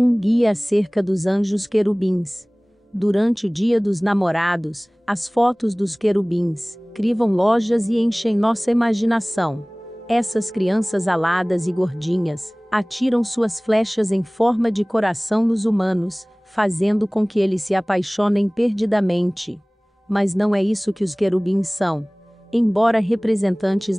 Um guia acerca dos anjos querubins. Durante o dia dos namorados, as fotos dos querubins crivam lojas e enchem nossa imaginação. Essas crianças aladas e gordinhas atiram suas flechas em forma de coração nos humanos, fazendo com que eles se apaixonem perdidamente. Mas não é isso que os querubins são. Embora representantes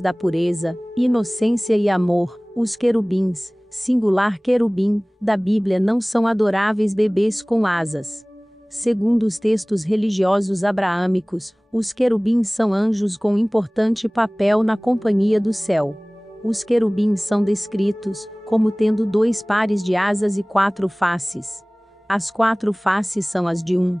da pureza, inocência e amor, os querubins, singular querubim, da Bíblia não são adoráveis bebês com asas. Segundo os textos religiosos abraâmicos, os querubins são anjos com importante papel na companhia do céu. Os querubins são descritos como tendo dois pares de asas e quatro faces. As quatro faces são as de um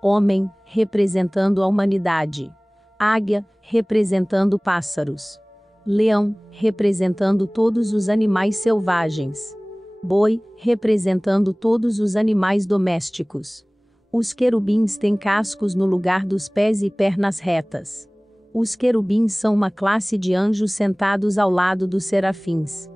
homem, representando a humanidade, águia, representando pássaros, leão, representando todos os animais selvagens, boi, representando todos os animais domésticos. Os querubins têm cascos no lugar dos pés e pernas retas. Os querubins são uma classe de anjos sentados ao lado dos serafins.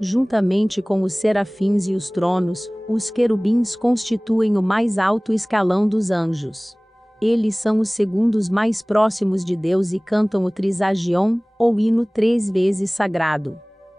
Juntamente com os serafins e os tronos, os querubins constituem o mais alto escalão dos anjos. Eles são os segundos mais próximos de Deus e cantam o trisagion, ou hino três vezes sagrado.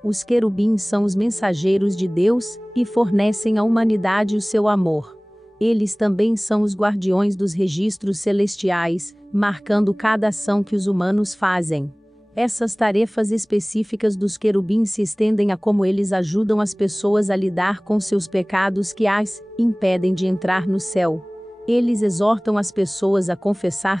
Os querubins são os mensageiros de Deus e fornecem à humanidade o seu amor. Eles também são os guardiões dos registros celestiais, marcando cada ação que os humanos fazem. Essas tarefas específicas dos querubins se estendem a como eles ajudam as pessoas a lidar com seus pecados que as impedem de entrar no céu. Eles exortam as pessoas a confessar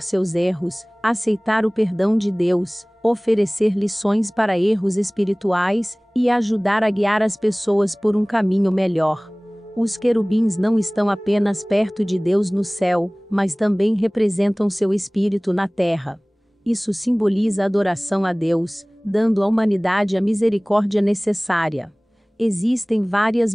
seus erros, aceitar o perdão de Deus, oferecer lições para erros espirituais e ajudar a guiar as pessoas por um caminho melhor. Os querubins não estão apenas perto de Deus no céu, mas também representam seu espírito na terra. Isso simboliza adoração a Deus, dando à humanidade a misericórdia necessária. Existem várias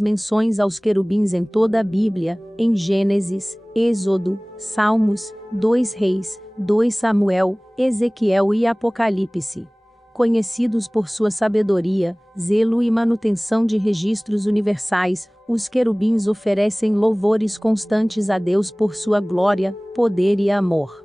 menções aos querubins em toda a Bíblia, em Gênesis, Êxodo, Salmos, 2 Reis, 2 Samuel, Ezequiel e Apocalipse conhecidos por sua sabedoria, zelo e manutenção de registros universais, os querubins oferecem louvores constantes a Deus por sua glória, poder e amor.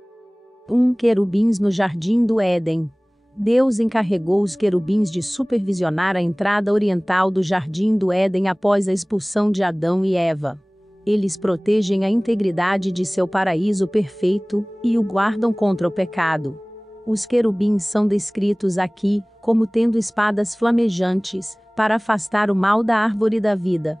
1 um Querubins no Jardim do Éden. Deus encarregou os querubins de supervisionar a entrada oriental do Jardim do Éden após a expulsão de Adão e Eva. Eles protegem a integridade de seu paraíso perfeito e o guardam contra o pecado. Os querubins são descritos aqui como tendo espadas flamejantes, para afastar o mal da árvore da vida.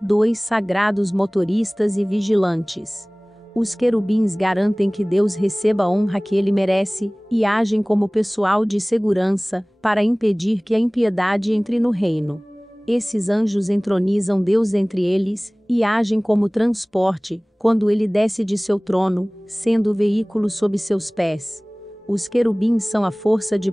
Dois sagrados motoristas e vigilantes. Os querubins garantem que Deus receba a honra que ele merece, e agem como pessoal de segurança, para impedir que a impiedade entre no reino. Esses anjos entronizam Deus entre eles, e agem como transporte, quando ele desce de seu trono, sendo o veículo sob seus pés. Os querubins são a força de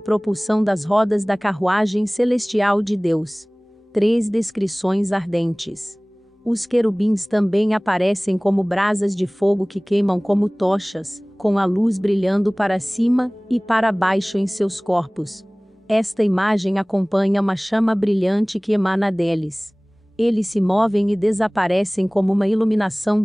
propulsão das rodas da carruagem celestial de Deus. Três descrições ardentes. Os querubins também aparecem como brasas de fogo que queimam como tochas, com a luz brilhando para cima e para baixo em seus corpos. Esta imagem acompanha uma chama brilhante que emana deles. Eles se movem e desaparecem como uma iluminação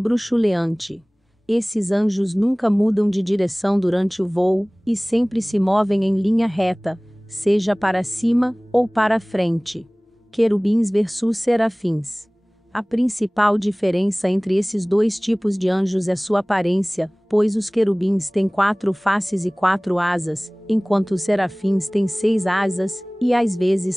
bruxuleante. Esses anjos nunca mudam de direção durante o voo, e sempre se movem em linha reta, seja para cima ou para frente. Querubins versus serafins. A principal diferença entre esses dois tipos de anjos é sua aparência, pois os querubins têm quatro faces e quatro asas, enquanto os serafins têm seis asas, e às vezes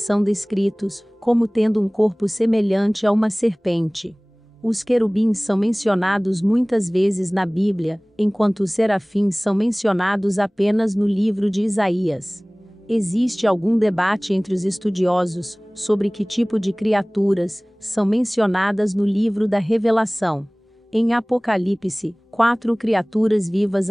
são descritos como tendo um corpo semelhante a uma serpente. Os querubins são mencionados muitas vezes na Bíblia, enquanto os serafins são mencionados apenas no livro de Isaías. Existe algum debate entre os estudiosos sobre que tipo de criaturas são mencionadas no livro da Revelação. Em Apocalipse, quatro criaturas vivas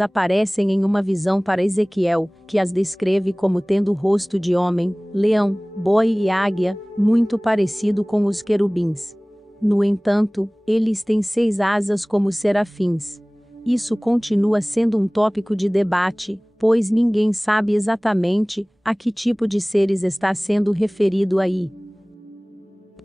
aparecem em uma visão para Ezequiel, que as descreve como tendo rosto de homem, leão, boi e águia, muito parecido com os querubins. No entanto, eles têm seis asas como serafins. Isso continua sendo um tópico de debate, pois ninguém sabe exatamente a que tipo de seres está sendo referido aí.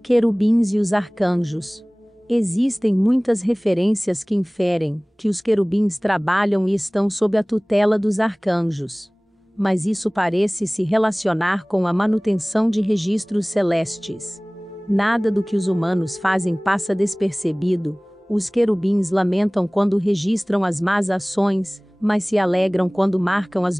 Querubins e os arcanjos. Existem muitas referências que inferem que os querubins trabalham e estão sob a tutela dos arcanjos. Mas isso parece se relacionar com a manutenção de registros celestes. Nada do que os humanos fazem passa despercebido. Os querubins lamentam quando registram as más ações, mas se alegram quando marcam as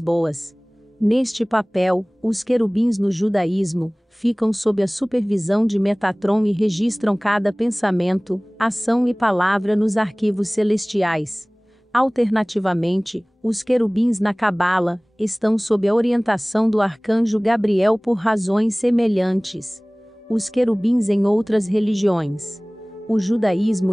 boas. Neste papel, os querubins no judaísmo ficam sob a supervisão de Metatron e registram cada pensamento, ação e palavra nos arquivos celestiais. Alternativamente, os querubins na Cabala estão sob a orientação do arcanjo Gabriel por razões semelhantes. Os querubins em outras religiões. O judaísmo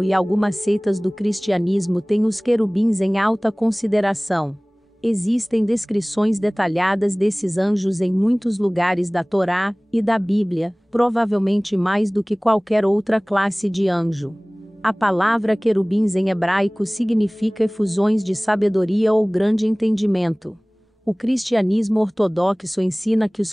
e algumas seitas do cristianismo têm os querubins em alta consideração. Existem descrições detalhadas desses anjos em muitos lugares da Torá e da Bíblia, provavelmente mais do que qualquer outra classe de anjo. A palavra querubins em hebraico significa efusões de sabedoria ou grande entendimento. O cristianismo ortodoxo ensina que os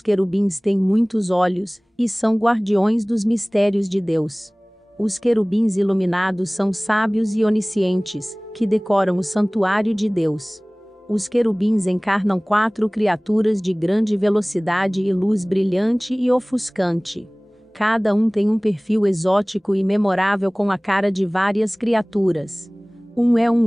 querubins têm muitos olhos e são guardiões dos mistérios de Deus. Os querubins iluminados são sábios e oniscientes, que decoram o santuário de Deus. Os querubins encarnam quatro criaturas de grande velocidade e luz brilhante e ofuscante. Cada um tem um perfil exótico e memorável com a cara de várias criaturas. Um é um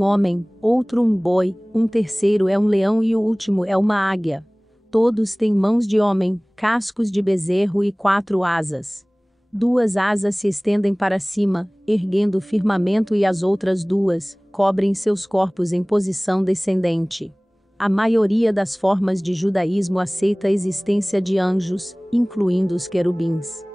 homem, outro um boi, um terceiro é um leão e o último é uma águia. Todos têm mãos de homem, cascos de bezerro e quatro asas. Duas asas se estendem para cima, erguendo o firmamento e as outras duas, cobrem seus corpos em posição descendente. A maioria das formas de judaísmo aceita a existência de anjos, incluindo os querubins.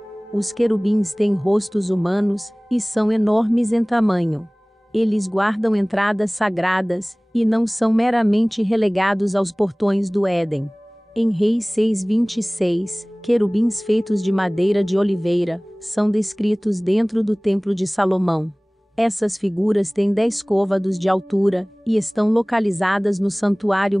Os querubins têm rostos humanos e são enormes em tamanho. Eles guardam entradas sagradas e não são meramente relegados aos portões do Éden. Em Reis 6:26, querubins feitos de madeira de oliveira são descritos dentro do templo de Salomão. Essas figuras têm 10 côvados de altura e estão localizadas no santuário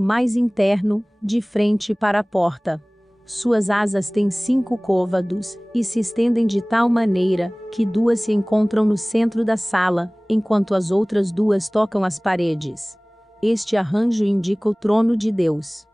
mais interno, de frente para a porta. Suas asas têm cinco côvados e se estendem de tal maneira que duas se encontram no centro da sala, enquanto as outras duas tocam as paredes. Este arranjo indica o trono de Deus.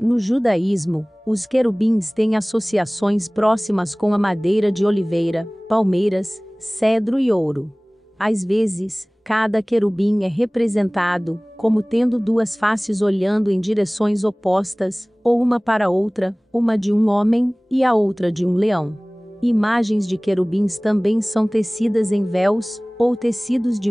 No judaísmo, os querubins têm associações próximas com a madeira de oliveira, palmeiras, cedro e ouro. Às vezes, cada querubim é representado como tendo duas faces olhando em direções opostas, ou uma para outra, uma de um homem e a outra de um leão. Imagens de querubins também são tecidas em véus, ou tecidos de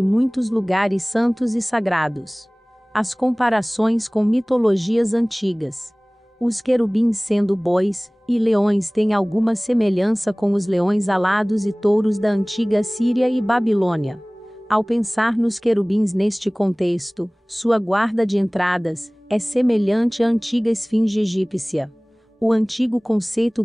muitos lugares santos e sagrados. As comparações com mitologias antigas. Os querubins sendo bois, e leões têm alguma semelhança com os leões alados e touros da antiga Síria e Babilônia. Ao pensar nos querubins neste contexto, sua guarda de entradas é semelhante à antiga esfinge egípcia. O antigo conceito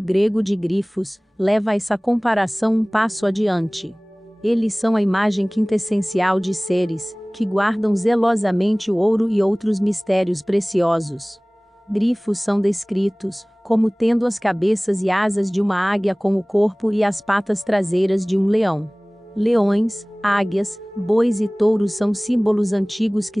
grego de grifos leva essa comparação um passo adiante. Eles são a imagem quintessencial de seres que guardam zelosamente o ouro e outros mistérios preciosos. Grifos são descritos como tendo as cabeças e asas de uma águia com o corpo e as patas traseiras de um leão. Leões, águias, bois e touros são símbolos antigos que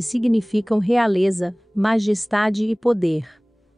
significam realeza, majestade e poder.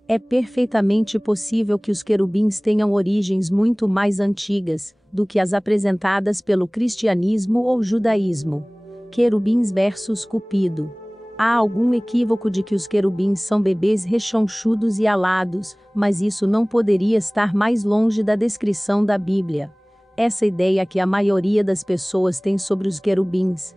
É perfeitamente possível que os querubins tenham origens muito mais antigas do que as apresentadas pelo cristianismo ou judaísmo. Querubins versus Cupido. Há algum equívoco de que os querubins são bebês rechonchudos e alados, mas isso não poderia estar mais longe da descrição da Bíblia. Essa ideia que a maioria das pessoas tem sobre os querubins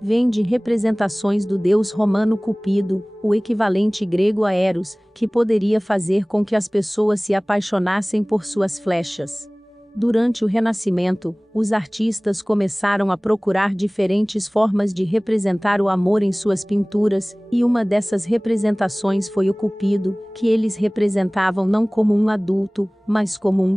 vem de representações do deus romano Cupido, o equivalente grego a Eros, que poderia fazer com que as pessoas se apaixonassem por suas flechas. Durante o Renascimento, os artistas começaram a procurar diferentes formas de representar o amor em suas pinturas, e uma dessas representações foi o Cupido, que eles representavam não como um adulto, mas como um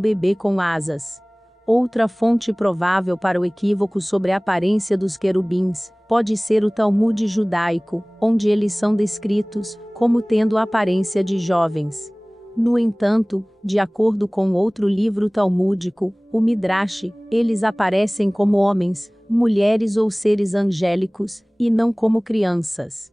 bebê com asas. Outra fonte provável para o equívoco sobre a aparência dos querubins pode ser o Talmud judaico, onde eles são descritos como tendo a aparência de jovens. No entanto, de acordo com outro livro talmúdico, o Midrash, eles aparecem como homens, mulheres ou seres angélicos, e não como crianças.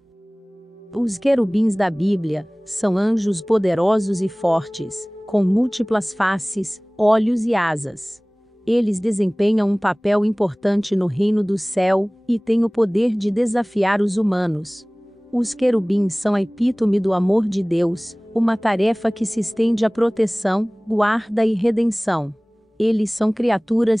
Os querubins da Bíblia são anjos poderosos e fortes, com múltiplas faces, olhos e asas. Eles desempenham um papel importante no reino do céu e têm o poder de desafiar os humanos. Os querubins são a epítome do amor de Deus, uma tarefa que se estende à proteção, guarda e redenção. Eles são criaturas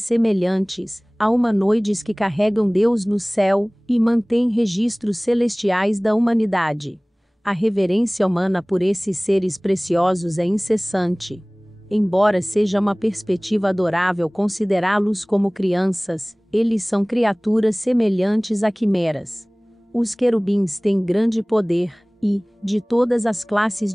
semelhantes a humanoides que carregam Deus no céu e mantêm registros celestiais da humanidade. A reverência humana por esses seres preciosos é incessante. Embora seja uma perspectiva adorável considerá-los como crianças, eles são criaturas semelhantes a quimeras. Os querubins têm grande poder, e, de todas as classes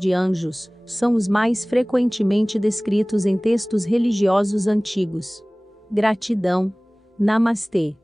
de anjos, são os mais frequentemente descritos em textos religiosos antigos. Gratidão. Namastê.